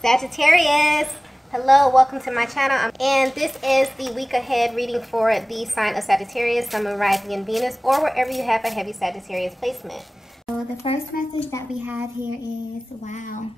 Sagittarius. Hello, welcome to my channel. And this is the week ahead reading for the sign of Sagittarius, Sun, Moon, Rising, in Venus, or wherever you have a heavy Sagittarius placement. So the first message that we have here is, wow.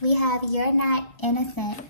We have, you're not innocent.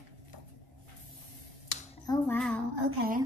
Oh, wow. Okay.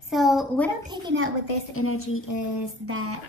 So what I'm picking up with this energy is that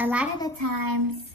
a lot of the times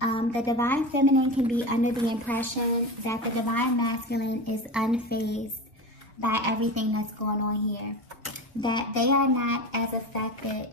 um, the divine feminine can be under the impression that the divine masculine is unfazed by everything that's going on here. That they are not as affected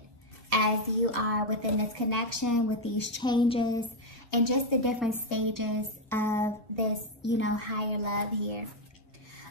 as you are within this connection, with these changes, and just the different stages of this, you know, higher love here.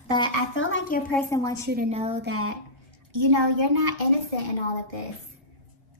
But I feel like your person wants you to know that, you know, you're not innocent in all of this.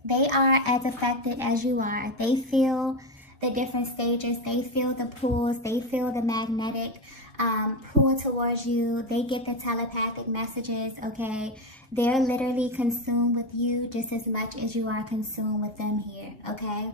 They are as affected as you are. They feel the different stages. They feel the pulls. They feel the magnetic um, pull towards you. They get the telepathic messages, okay? They're literally consumed with you just as much as you are consumed with them here, okay?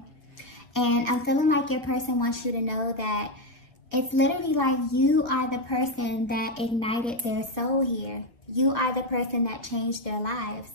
And I'm feeling like your person wants you to know that it's literally like you are the person that ignited their soul here. You are the person that changed their lives.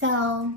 So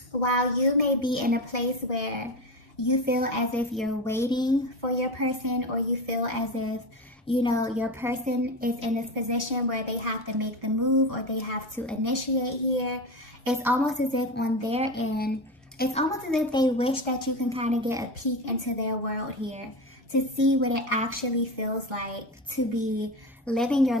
while you may be in a place where you feel as if you're waiting for your person or you feel as if you know your person is in this position where they have to make the move or they have to initiate here it's almost as if on their end it's almost as if they wish that you can kind of get a peek into their world here to see what it actually feels like to be living your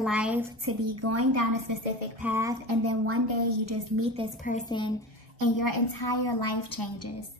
life, to be going down a specific path, and then one day you just meet this person and your entire life changes.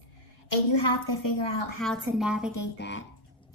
And you have to figure out how to navigate that,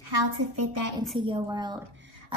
how to fit that into your world,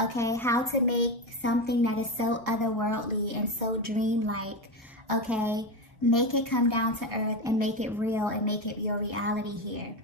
okay? How to make something that is so otherworldly and so dreamlike, okay? Make it come down to earth and make it real and make it your reality here.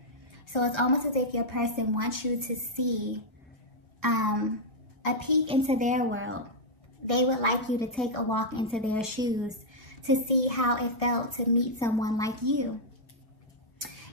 So it's almost as if your person wants you to see um, a peek into their world. They would like you to take a walk into their shoes to see how it felt to meet someone like you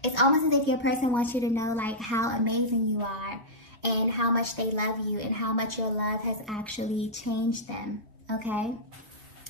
it's almost as if your person wants you to know like how amazing you are and how much they love you and how much your love has actually changed them, okay?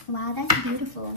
Wow, that's beautiful.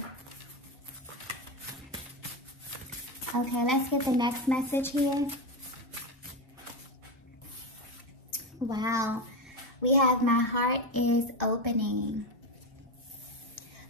Okay, let's get the next message here. Wow, we have my heart is opening.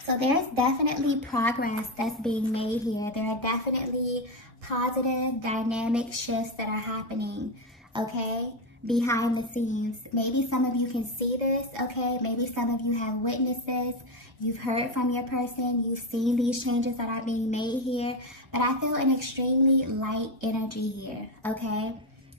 So there's definitely progress that's being made here. There are definitely positive dynamic shifts that are happening, okay, behind the scenes. Maybe some of you can see this, okay? Maybe some of you have witnesses. You've heard from your person. You've seen these changes that are being made here. But I feel an extremely light energy here, okay,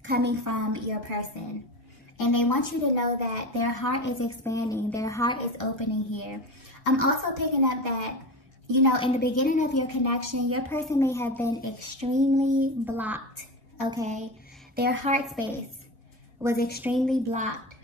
coming from your person. And they want you to know that their heart is expanding. Their heart is opening here. I'm also picking up that you know, in the beginning of your connection, your person may have been extremely blocked, okay? Their heart space was extremely blocked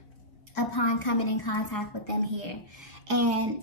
upon coming in contact with them here. And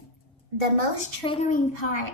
the most triggering part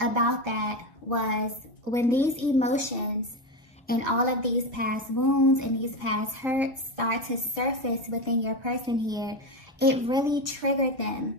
about that was when these emotions and all of these past wounds and these past hurts start to surface within your person here, it really triggered them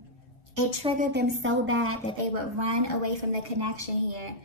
it triggered them so bad that they would run away from the connection here,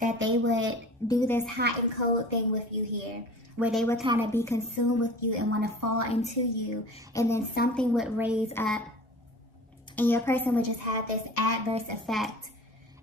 that they would do this hot and cold thing with you here, where they would kind of be consumed with you and want to fall into you, and then something would raise up, and your person would just have this adverse effect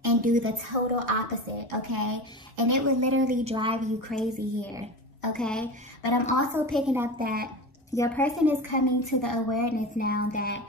and do the total opposite, okay? And it would literally drive you crazy here, okay? But I'm also picking up that your person is coming to the awareness now that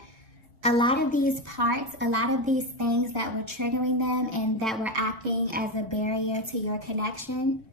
a lot of these parts, a lot of these things that were triggering them and that were acting as a barrier to your connection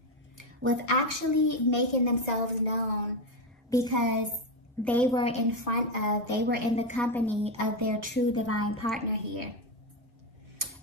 was actually making themselves known because they were in front of, they were in the company of their true divine partner here.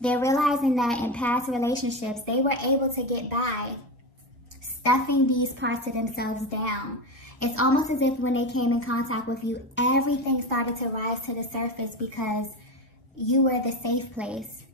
They're realizing that in past relationships, they were able to get by stuffing these parts of themselves down it's almost as if when they came in contact with you, everything started to rise to the surface because you were the safe place.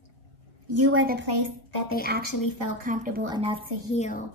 You were the place that they actually felt comfortable enough to heal.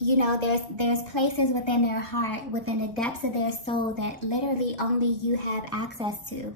you know, there's there's places within their heart, within the depths of their soul that literally only you have access to.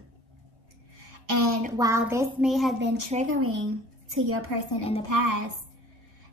And while this may have been triggering to your person in the past,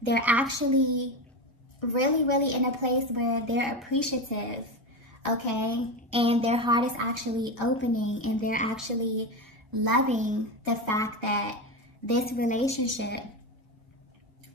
they're actually really, really in a place where they're appreciative, okay? And their heart is actually opening and they're actually loving the fact that this relationship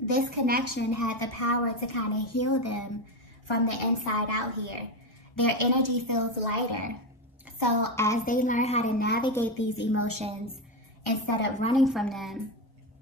this connection had the power to kind of heal them from the inside out here. Their energy feels lighter. So as they learn how to navigate these emotions instead of running from them,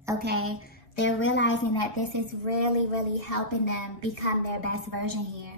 okay, they're realizing that this is really, really helping them become their best version here.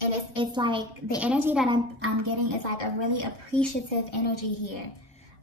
And it's, it's like the energy that I'm, I'm getting is like a really appreciative energy here.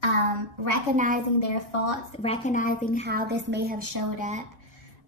Um, recognizing their faults, recognizing how this may have showed up,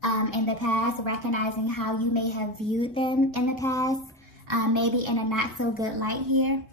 um, in the past, recognizing how you may have viewed them in the past, um, maybe in a not so good light here.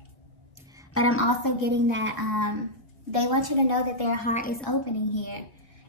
But I'm also getting that um, they want you to know that their heart is opening here.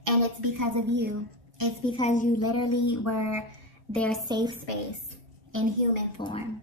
And it's because of you. It's because you literally were their safe space in human form.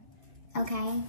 Okay?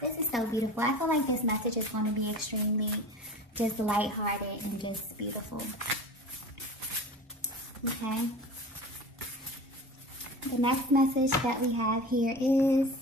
This is so beautiful. I feel like this message is going to be extremely just lighthearted and just beautiful. Okay? The next message that we have here is,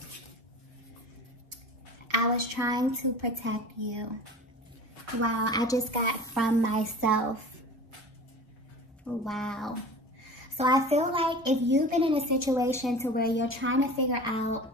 I was trying to protect you. Wow, I just got from myself. Wow. So I feel like if you've been in a situation to where you're trying to figure out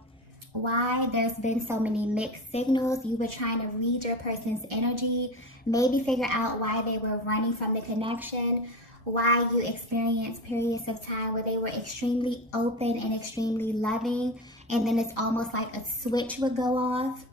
why there's been so many mixed signals, you were trying to read your person's energy, maybe figure out why they were running from the connection, why you experienced periods of time where they were extremely open and extremely loving, and then it's almost like a switch would go off,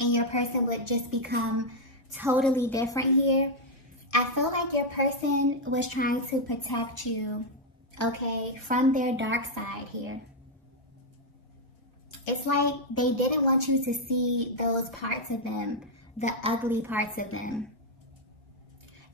and your person would just become totally different here. I feel like your person was trying to protect you, okay, from their dark side here. It's like they didn't want you to see those parts of them, the ugly parts of them.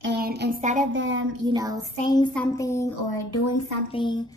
And instead of them, you know, saying something or doing something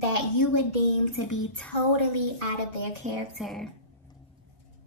that you would deem to be totally out of their character,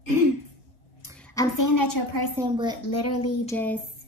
I'm saying that your person would literally just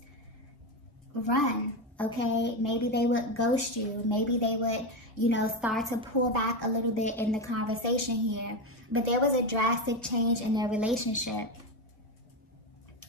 run, okay? Maybe they would ghost you. Maybe they would, you know, start to pull back a little bit in the conversation here. But there was a drastic change in their relationship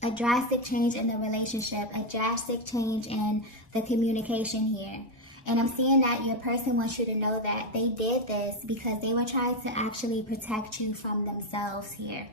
a drastic change in the relationship, a drastic change in the communication here. And I'm seeing that your person wants you to know that they did this because they were trying to actually protect you from themselves here.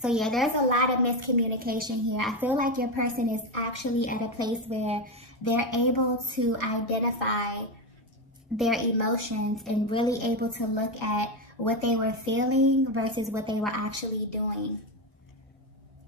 So yeah, there's a lot of miscommunication here. I feel like your person is actually at a place where they're able to identify their emotions and really able to look at what they were feeling versus what they were actually doing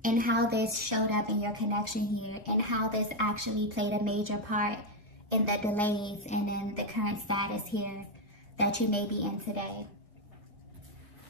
and how this showed up in your connection here and how this actually played a major part in the delays and in the current status here that you may be in today.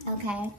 Okay?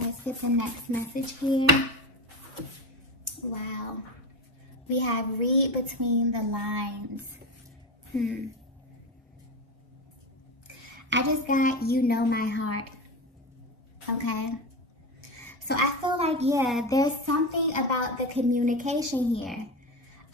Let's get the next message here. Wow. We have read between the lines. Hmm. I just got you know my heart. Okay? So I feel like, yeah, there's something about the communication here.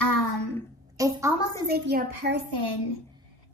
Um, it's almost as if your person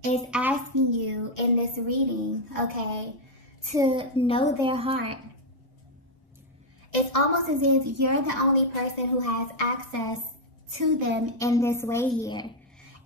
is asking you in this reading, okay, to know their heart. It's almost as if you're the only person who has access to them in this way here.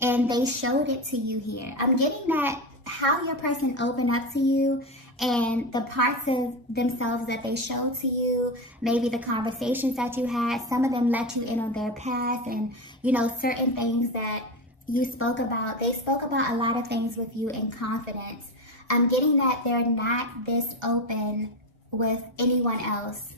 And they showed it to you here. I'm getting that how your person opened up to you and the parts of themselves that they showed to you, maybe the conversations that you had, some of them let you in on their past and, you know, certain things that you spoke about. They spoke about a lot of things with you in confidence. I'm getting that they're not this open with anyone else.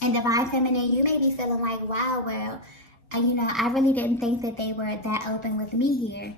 And Divine Feminine, you may be feeling like, wow, well, uh, you know, I really didn't think that they were that open with me here.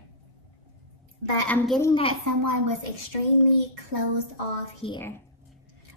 But I'm getting that someone was extremely closed off here.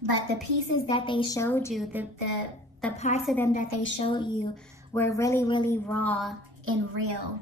But the pieces that they showed you, the, the, the parts of them that they showed you were really, really raw and real.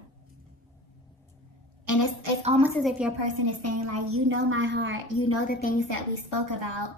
And it's, it's almost as if your person is saying like, you know my heart. You know the things that we spoke about.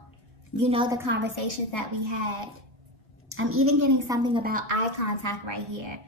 You know the conversations that we had. I'm even getting something about eye contact right here.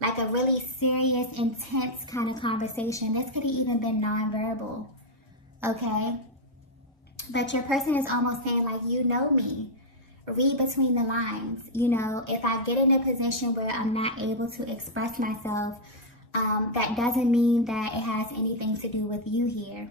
Like a really serious, intense kind of conversation. This could have even been nonverbal. Okay? But your person is almost saying like, you know me. Read between the lines. You know, if I get in a position where I'm not able to express myself, um, that doesn't mean that it has anything to do with you here.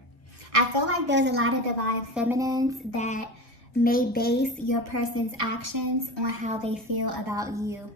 I feel like there's a lot of divine feminines that may base your person's actions on how they feel about you.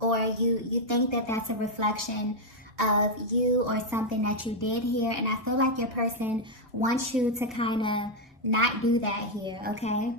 Or you, you think that that's a reflection of you or something that you did here. And I feel like your person wants you to kind of not do that here, okay?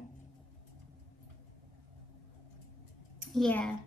Yeah.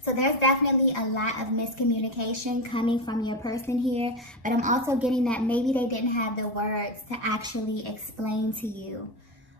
So there's definitely a lot of miscommunication coming from your person here, but I'm also getting that maybe they didn't have the words to actually explain to you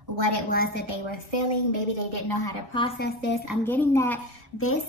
what it was that they were feeling. Maybe they didn't know how to process this. I'm getting that this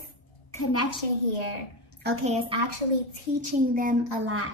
connection here, okay, is actually teaching them a lot,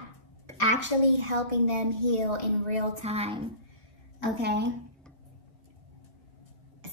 actually helping them heal in real time, okay?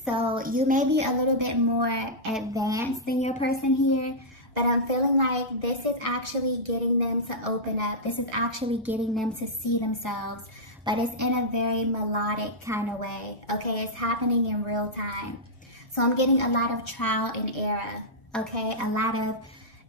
So you may be a little bit more advanced than your person here, but I'm feeling like this is actually getting them to open up. This is actually getting them to see themselves, but it's in a very melodic kind of way, okay? It's happening in real time. So I'm getting a lot of trial and error, okay? A lot of,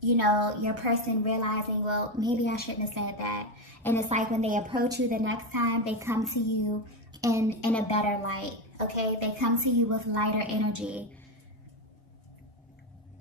you know, your person realizing, well, maybe I shouldn't have said that. And it's like when they approach you the next time, they come to you in, in a better light, okay? They come to you with lighter energy.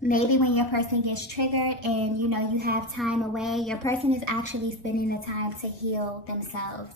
Maybe when your person gets triggered and you know you have time away, your person is actually spending the time to heal themselves.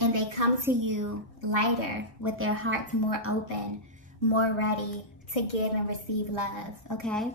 And they come to you lighter with their hearts more open, more ready to give and receive love, okay?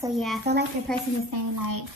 So yeah, I feel like your person is saying like,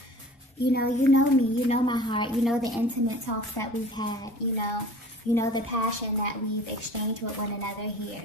you know, you know me, you know my heart, you know the intimate talks that we've had, you know, you know, the passion that we've exchanged with one another here.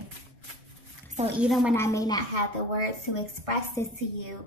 So even when I may not have the words to express this to you,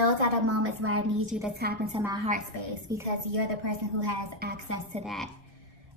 those are the moments where I need you to tap into my heart space because you're the person who has access to that.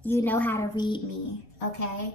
You know how to read me, okay?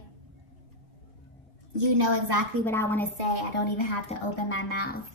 You know exactly what I want to say. I don't even have to open my mouth.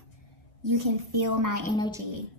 You can feel my energy,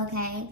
okay?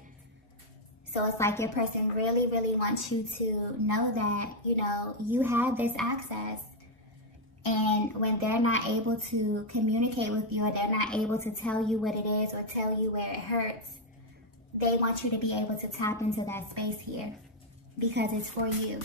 So it's like your person really, really wants you to know that, you know, you have this access. And when they're not able to communicate with you or they're not able to tell you what it is or tell you where it hurts, they want you to be able to tap into that space here because it's for you.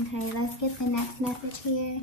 Okay, let's get the next message here.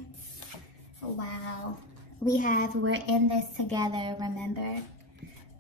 Wow we have we're in this together remember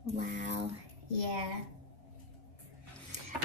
wow yeah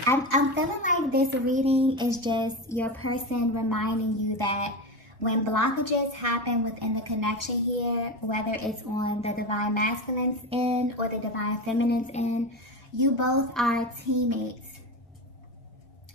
I'm, I'm feeling like this reading is just your person reminding you that when blockages happen within the connection here, whether it's on the divine masculine's end or the divine feminine's end, you both are teammates.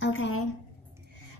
Okay?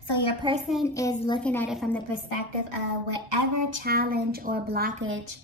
So your person is looking at it from the perspective of whatever challenge or blockage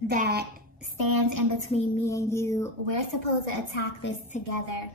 that stands in between me and you. We're supposed to attack this together.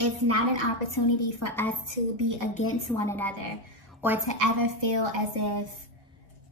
It's not an opportunity for us to be against one another or to ever feel as if,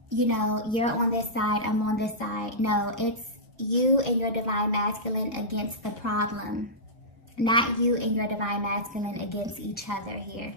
you know, you're on this side, I'm on this side. No, it's you and your divine masculine against the problem, not you and your divine masculine against each other here.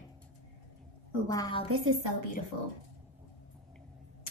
Wow, this is so beautiful.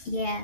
Yeah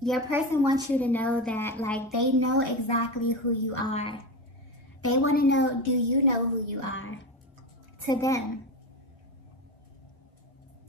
your person wants you to know that like they know exactly who you are. They want to know, do you know who you are? To them.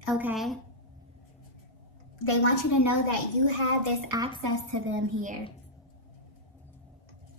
Okay? They want you to know that you have this access to them here.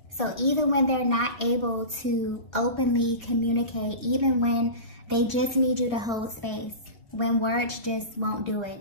So even when they're not able to openly communicate, even when they just need you to hold space, when words just won't do it,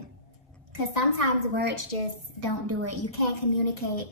because sometimes words just don't do it. You can't communicate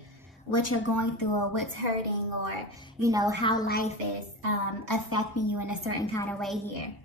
what you're going through or what's hurting or, you know, how life is um, affecting you in a certain kind of way here.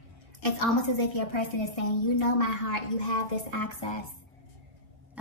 It's almost as if your person is saying, you know my heart, you have this access.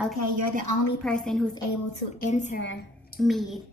Okay, you're the only person who's able to enter me,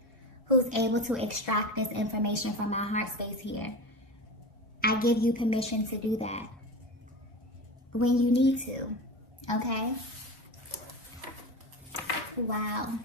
who's able to extract this information from my heart space here. I give you permission to do that when you need to, okay? Wow.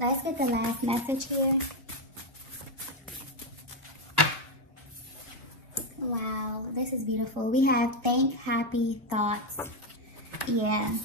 Let's get the last message here. Wow, this is beautiful. We have thank happy thoughts. Yeah.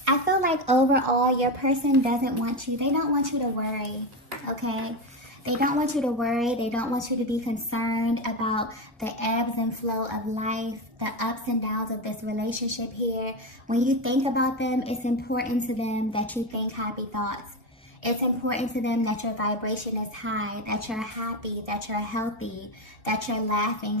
I feel like overall your person doesn't want you. They don't want you to worry, okay? They don't want you to worry. They don't want you to be concerned about the ebbs and flow of life, the ups and downs of this relationship here. When you think about them, it's important to them that you think happy thoughts. It's important to them that your vibration is high, that you're happy, that you're healthy, that you're laughing.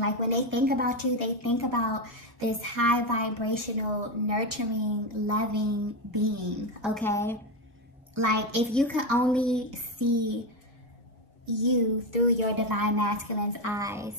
Like when they think about you, they think about this high vibrational, nurturing, loving being, okay? Like if you could only see you through your divine masculine's eyes,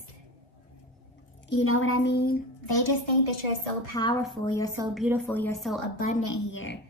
you know what I mean? They just think that you're so powerful, you're so beautiful, you're so abundant here.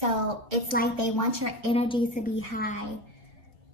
So it's like they want your energy to be high.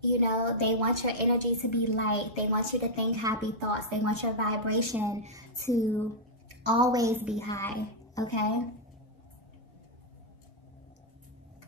You know, they want your energy to be light. They want you to think happy thoughts. They want your vibration to always be high, okay?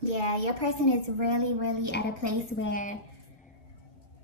Yeah, your person is really, really at a place where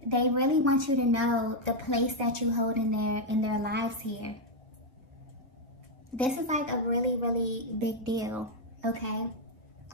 they really want you to know the place that you hold in their in their lives here. This is like a really, really big deal, okay?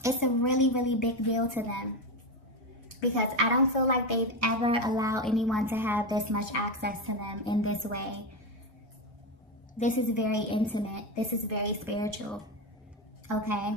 It's a really, really big deal to them because I don't feel like they've ever allowed anyone to have this much access to them in this way. This is very intimate. This is very spiritual, okay?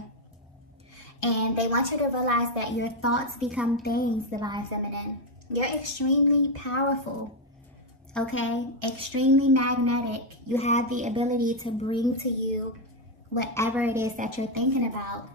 And they want you to realize that your thoughts become things, Divine Feminine. You're extremely powerful, okay? Extremely magnetic. You have the ability to bring to you whatever it is that you're thinking about.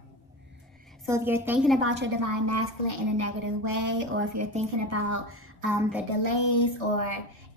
So if you're thinking about your divine masculine in a negative way, or if you're thinking about um, the delays or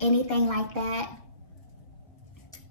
anything like that,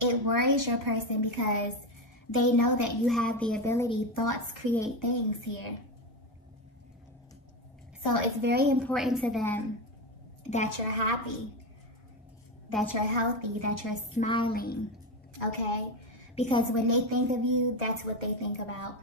it worries your person because they know that you have the ability, thoughts create things here. So it's very important to them that you're happy, that you're healthy, that you're smiling, okay? Because when they think of you, that's what they think about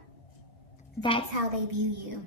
that's how they view you.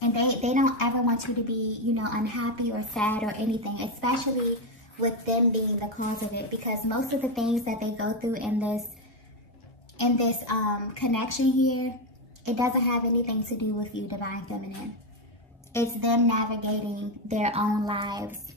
And they, they don't ever want you to be, you know, unhappy or sad or anything, especially with them being the cause of it. Because most of the things that they go through in this in this um, connection here, it doesn't have anything to do with you, Divine Feminine. It's them navigating their own lives,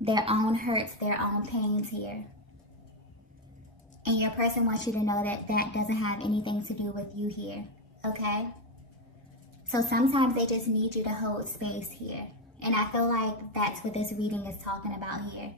their own hurts, their own pains here. And your person wants you to know that that doesn't have anything to do with you here okay? So sometimes they just need you to hold space here. And I feel like that's what this reading is talking about here.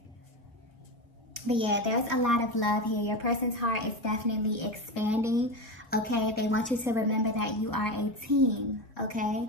But yeah, there's a lot of love here. Your person's heart is definitely expanding, okay? They want you to remember that you are a team, okay?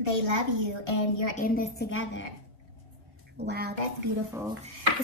They love you and you're in this together. Wow, that's beautiful.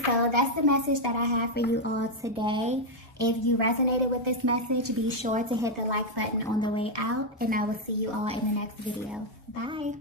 So that's the message that I have for you all today. If you resonated with this message, be sure to hit the like button on the way out, and I will see you all in the next video. Bye.